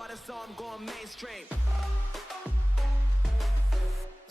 water, so I'm going mainstream.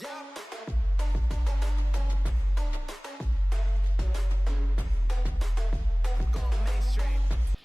Yeah.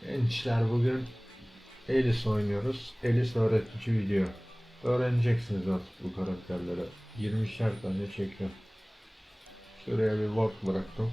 Gençler bugün Alice oynuyoruz. Alice öğretici video. Öğreneceksiniz artık bu karakterleri. 20'şer tane çekiyor. Şuraya bir ward bıraktım.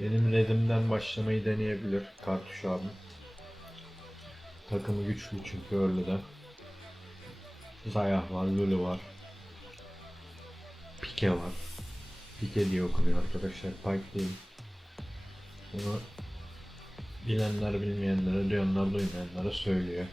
Benim redimden başlamayı deneyebilir Kartuş abim. Takımı güçlü çünkü öyle de. Zayah var, Lulu var. Pike var. Pike diye okunuyor arkadaşlar. Pike değil. Bunu bilenler bilmeyenlere, duyanlar duymayanlara söylüyor.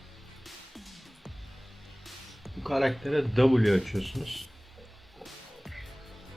Bu karaktere W açıyorsunuz.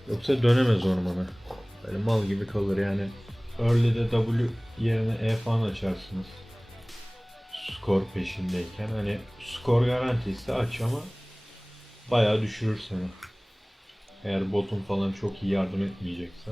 Yoksa dönemez ormana. Böyle mal gibi kalır yani. Early'de W yerine E falan açarsınız. Skor peşindeyken. Hani skor garantisi aç ama bayağı düşürür seni. Eğer botun falan çok iyi yardım etmeyecekse.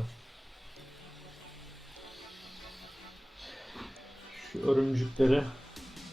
Şu örümcükleri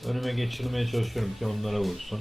önüme geçirmeye çalışıyorum ki onlara vursun.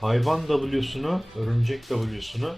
Hayvan W'sunu, örümcek W'sunu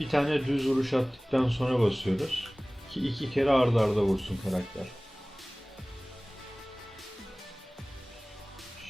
bir tane düz vuruş attıktan sonra basıyoruz. Ki iki kere arda arda vursun karakter.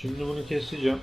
Şimdi bunu keseceğim.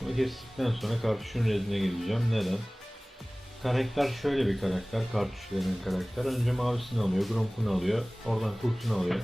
Bunu kestikten sonra kartuşun redine gideceğim. Neden? Karakter şöyle bir karakter. Kartuş denen karakter. Önce mavisini alıyor, grompunu alıyor. Oradan kurtunu alıyor.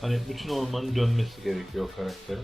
Hani bütün ormanın dönmesi gerekiyor o karakterin.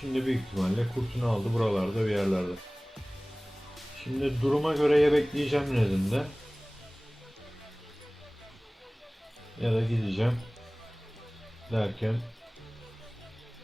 Şimdi büyük ihtimalle kurtunu aldı buralarda bir yerlerde. Şimdi duruma göre ya bekleyeceğim redinde. Ya da gideceğim derken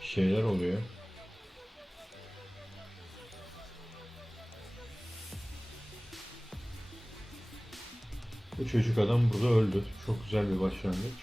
şeyler oluyor. Bu çocuk adam burada öldü. Çok güzel bir başlangıç.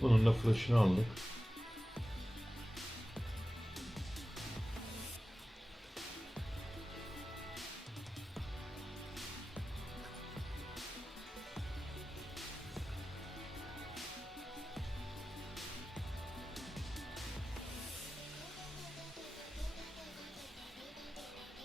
Bunun da flash'ını aldık.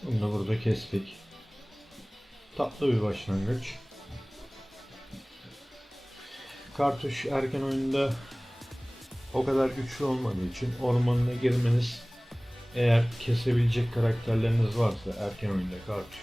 Bunu da burada kestik. Tatlı bir başlangıç. Kartuş erken oyunda o kadar güçlü olmadığı için ormanına girmeniz eğer kesebilecek karakterleriniz varsa erken oyunda Kartuş,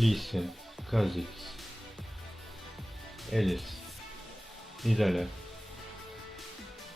Lee Sin, Kha'Zix, Elis, Nidale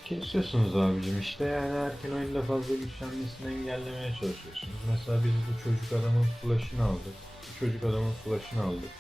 kesiyorsunuz abicim işte yani erken oyunda fazla güçlenmesini engellemeye çalışıyorsunuz. Mesela biz bu çocuk adamın flash'ını aldık. Bu çocuk adamın flash'ını aldık.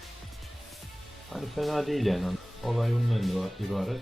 Hani fena değil yani. Olay bundan iba- ibaret.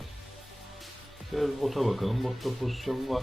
Şöyle bir bota bakalım. Botta pozisyon var.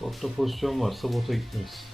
Botta pozisyon varsa bota gitmeyiz.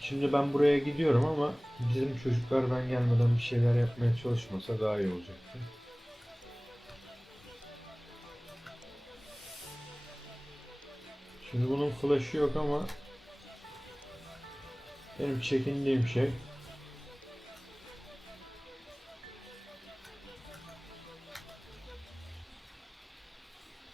Şimdi ben buraya gidiyorum ama bizim çocuklar ben gelmeden bir şeyler yapmaya çalışmasa daha iyi olacaktı. Şimdi bunun flash'ı yok ama benim çekindiğim şey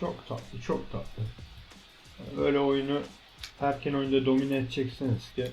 çok tatlı, çok tatlı. Böyle oyunu erken oyunda domine edeceksiniz ki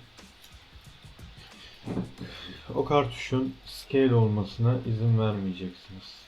o kartuşun scale olmasına izin vermeyeceksiniz.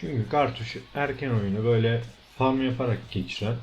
Çünkü kartuş erken oyunu böyle farm yaparak geçiren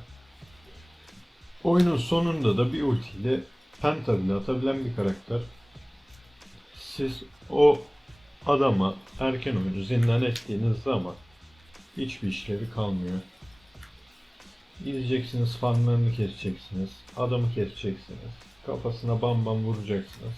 oyunun sonunda da bir ultiyle penta bile atabilen bir karakter. Siz o adama erken oyunu zindan ettiğiniz zaman hiçbir işlevi kalmıyor. Gideceksiniz farmlarını keseceksiniz. Adamı keseceksiniz. Kafasına bam bam vuracaksınız.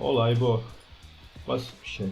Olay bu. Basit bir şey.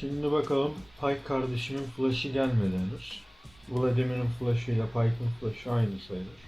Şimdi bakalım Pike kardeşimin flash'ı gelmedi henüz. Vladimir'in flash'ı ile Pike'ın flash'ı aynı sayılır.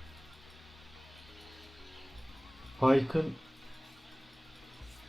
Pike'ın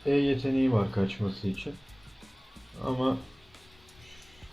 E yeteneği var kaçması için. Ama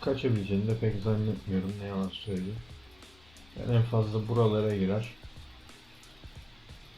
kaçabileceğini de pek zannetmiyorum ne yalan söyleyeyim. Yani en fazla buralara girer.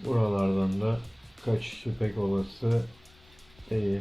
Buralardan da kaçışı pek olası değil.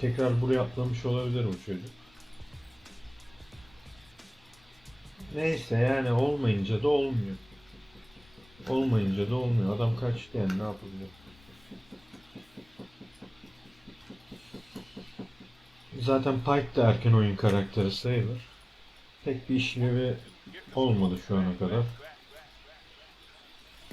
Tekrar buraya atlamış olabilir bu çocuk. Neyse yani olmayınca da olmuyor. Olmayınca da olmuyor. Adam kaçtı yani ne yapabilir? Zaten Pike de erken oyun karakteri sayılır. Pek bir işlevi olmadı şu ana kadar.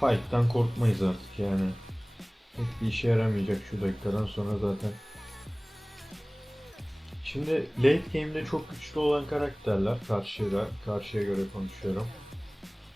Pike'dan korkmayız artık yani. Pek bir işe yaramayacak şu dakikadan sonra zaten. Şimdi late game'de çok güçlü olan karakterler karşıya, karşıya göre konuşuyorum.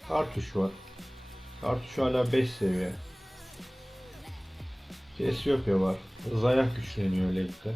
Kartuş var. Kartuş hala 5 seviye. Cassiopeia var. Zayah güçleniyor late'de.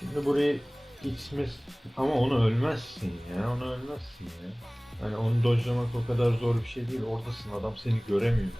Şimdi burayı X'miz ama onu ölmezsin ya. Onu ölmezsin ya. Hani onu dodge'lamak o kadar zor bir şey değil. Oradasın adam seni göremiyor.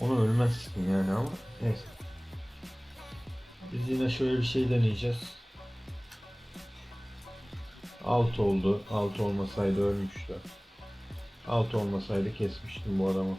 Onu ölmezsin yani ama neyse. Biz yine şöyle bir şey deneyeceğiz. Alt oldu. Alt olmasaydı ölmüştü. Alt olmasaydı kesmiştim bu adamı.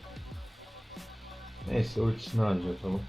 Neyse ultisini harcatalım.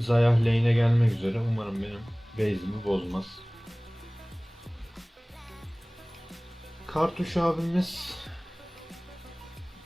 Zayah lane'e gelmek üzere. Umarım benim base'imi bozmaz. Kartuş abimiz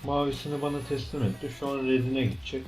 mavisini bana teslim etti. Şu an redine gidecek.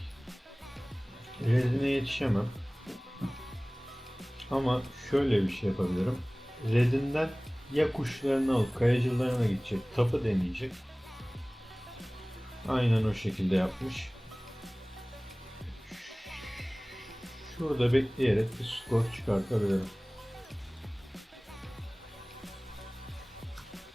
Redine yetişemem. Ama şöyle bir şey yapabilirim. Redinden ya kuşlarını alıp kayacılarına gidecek, tapı deneyecek. Aynen o şekilde yapmış. Şurada bekleyerek bir skor çıkartabilirim.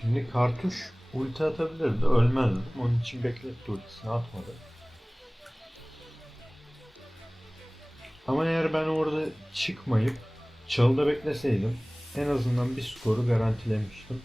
Şimdi kartuş ulti atabilirdi, ölmezdim. Onun için bekletti ultisini atmadı. Ama eğer ben orada çıkmayıp çalıda bekleseydim en azından bir skoru garantilemiştim.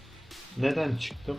Neden çıktım?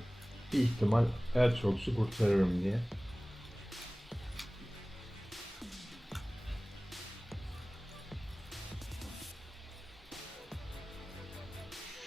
Bir ihtimal Ertrox'u kurtarırım diye.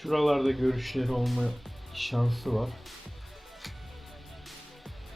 Şuralarda görüşleri olma şansı var.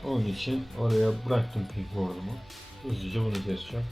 Onun için oraya bıraktım pink ward'umu. Hızlıca bunu keseceğim.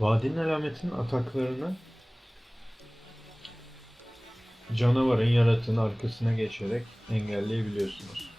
Vadinin alametinin ataklarını canavarın yaratığın arkasına geçerek engelleyebiliyorsunuz.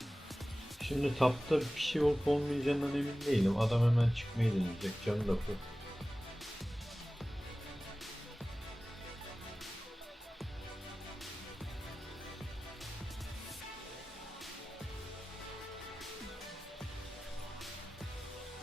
Şimdi tapta bir şey olup olmayacağından emin değilim. Adam hemen çıkmayı deneyecek. Canı da full.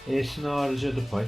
E'sini harcadı Pike.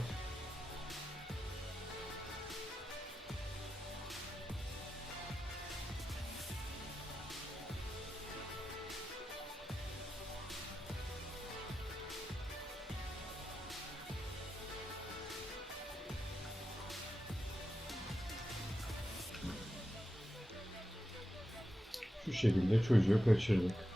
Şu şekilde çocuğu kaçırdık.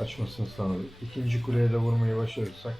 Kaçmasını sağladık. İkinci kuleye de vurmayı başarırsak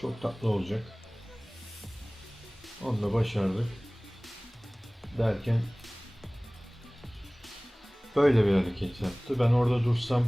çok tatlı olacak. Onu da başardık. Derken böyle bir hareket yaptı. Ben orada dursam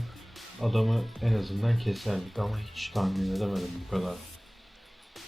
adamı en azından keserdik ama hiç tahmin edemedim bu kadar.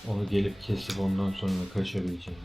Onu gelip kesip ondan sonra kaçabileceğini.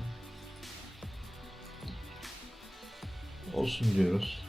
Olsun diyoruz.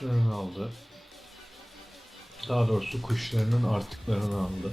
Kuşlarını aldı. Daha doğrusu kuşlarının artıklarını aldı.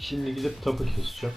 Şimdi gidip tapu keseceğim.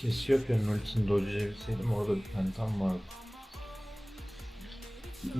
Kesiopya'nın ultisini dodge'layabilseydim orada bir pentam vardı.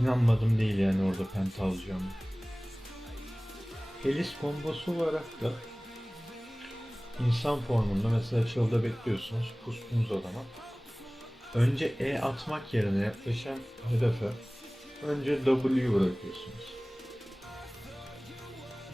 İnanmadım değil yani orada penta alacağım. Elis kombosu olarak da insan formunda mesela çılda bekliyorsunuz, pustunuz adama. Önce E atmak yerine yaklaşan hedefe önce W bırakıyorsunuz.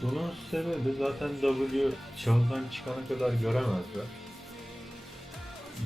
Bunun sebebi zaten W çağdan çıkana kadar göremezler.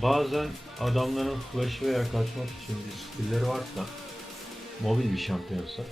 Bazen adamların flash veya kaçmak için bir skillleri varsa mobil bir şampiyonsa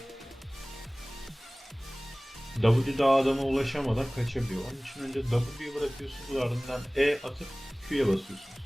W daha adama ulaşamadan kaçabiliyor. Onun için önce W bırakıyorsunuz ardından E atıp Q'ya basıyorsunuz.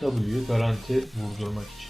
W'yu garanti vurdurmak için.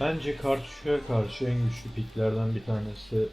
Bence kartuşa karşı en güçlü piklerden bir tanesi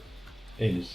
Elis.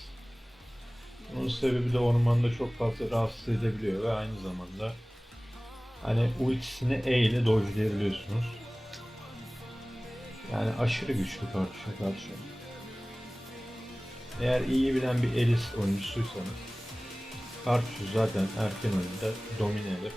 Bunun sebebi de ormanda çok fazla rahatsız edebiliyor ve aynı zamanda hani ultisini E ile dodge'layabiliyorsunuz. Yani aşırı güçlü kartuşa karşı. Eğer iyi bilen bir Elis oyuncusuysanız Kartuşu zaten erken oyunda domine edip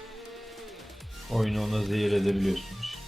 oyunu ona zehir edebiliyorsunuz.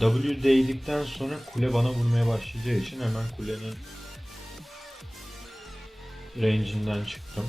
W değdikten sonra kule bana vurmaya başlayacağı için hemen kulenin range'inden çıktım.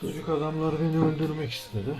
Çocuk adamlar beni öldürmek istedi.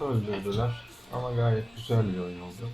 Öldürdüler. Ama gayet güzel bir oyun oldu.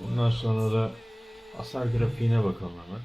Bundan sonra da hasar grafiğine bakalım hemen.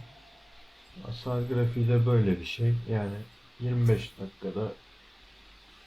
Hasar grafiği de böyle bir şey. Yani 25 dakikada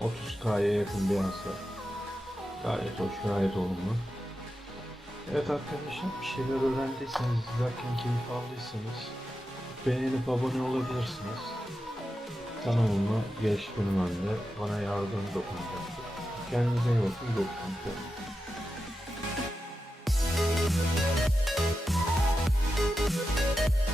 30k'ya yakın bir hasar. Gayet hoş, gayet olumlu. Evet arkadaşlar bir şeyler öğrendiyseniz, izlerken keyif aldıysanız beğenip abone olabilirsiniz. Kanalıma geçtiğim anda bana yardım dokunacaktır. Kendinize iyi bakın. Görüşmek.